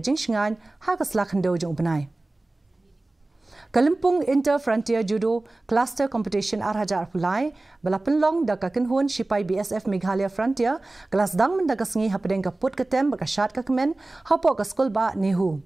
jing shingan ha ka slak hando jong benai. Kalimpung Inter Frontier Judo Cluster Competition Arhajar Pulai balapan long da ka kenhun Shipai BSF Meghalaya Frontier kelas dang men da ka sengi hapedeng ka put ketem ba ka shat ka kemen hapo ka skul ba nehu.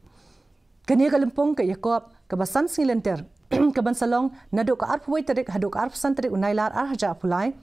Kini Kalimpung ke Yakob ke basan silenter ke bansalong naduk ka arpwai tarik haduk arpsan tarik unailar Arhajar Pulai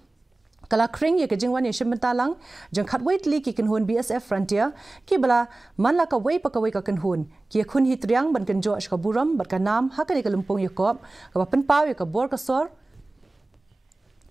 kala kring ye kajing wan ye shim talang jang khat wait li ki kin hun BSF frontier. Ki bala man la ka wei pa ka wei ka kin hun ki khun hi triang ban kan jo ka buram bat ka nam ha ka ni ka lumpong ye kop. Ka pen paw ye ka bor ka sor.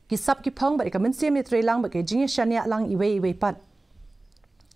Ki sap ki phong ba ka men sim ye trelang ba ke jing ye shania lang i wei wei pat.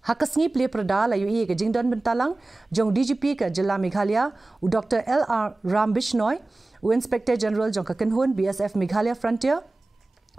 Hakas ngi ple prada la yu i ke jing don bentalang jong DGP ka jila Meghalaya u Dr LR Ram Bishnoy u Inspector General jong ka kin BSF Meghalaya Frontier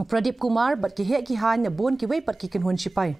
Pradip Kumar bat ki hek ki han ne bon ki wei pat ki kin hun shipai.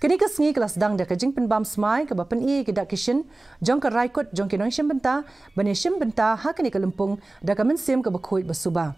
Kini ka sngi kelas dang da ka jing pen bam smai ka bapen i ki dak kishin jong ka raikot jong ki nong shim benta bane shim benta ha kini ka lumpung da ka men sim ka bakhoi basuba.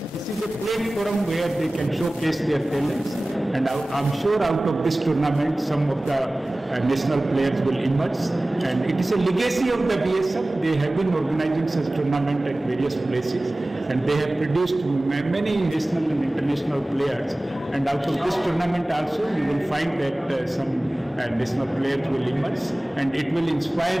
This is a platform where they can showcase their talents. And I'm sure out of this tournament some of the uh, national players will emerge. And it is a legacy of the BSF. They have been organizing such tournament at various places. And they have produced many national and international players. And out of this tournament also you will find that uh, some uh, national players will emerge. And it will inspire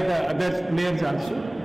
the other players also